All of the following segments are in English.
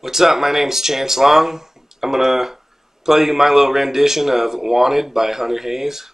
What's up? My name's Chance Long. I'm gonna play you my little rendition of Wanted by Hunter Hayes.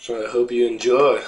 So I hope you enjoy.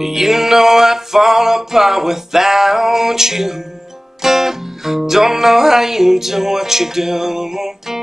You know I'd fall apart without you. Don't know how you do what you do.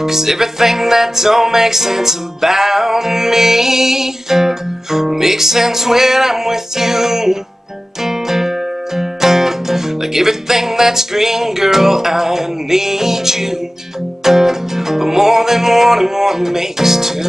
Cause everything that don't make sense about me makes sense when I'm with you. Like everything that's green, girl, I need you. But more than one and one makes two.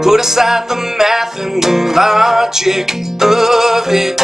Put aside the math and the logic of it.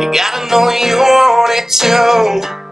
You gotta know you want it too.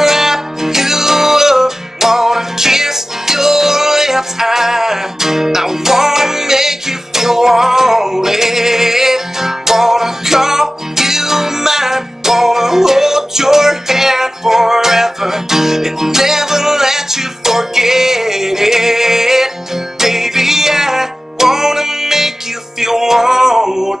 Let you forget it. Baby, I wanna make you feel wanted.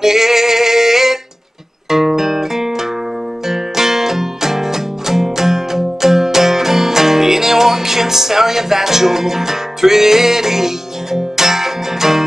Anyone can tell you that you're pretty.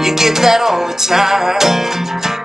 You get that all the time.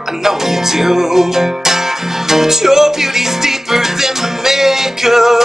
I know you do. But your beauty's deeper than the makeup.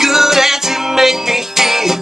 Good make me feel,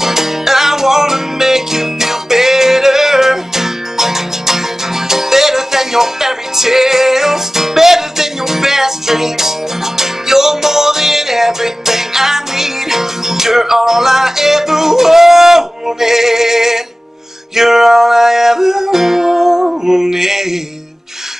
I wanna make you feel better. Better than your fairy tales, better than your best dreams. You're more than everything I need. You're all I ever wanted. You're all I ever wanted.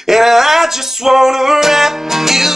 And I just wanna wrap you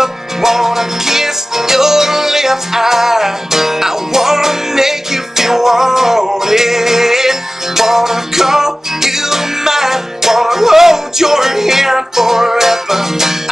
up, wanna kiss your lips. I, I wanna make you feel wanted. Wanna call you mine, wanna hold your hand forever.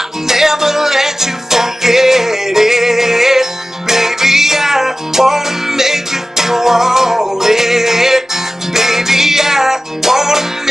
I'll never let you forget it. Baby, I wanna make you feel wanted. Baby, I wanna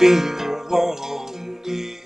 be alone.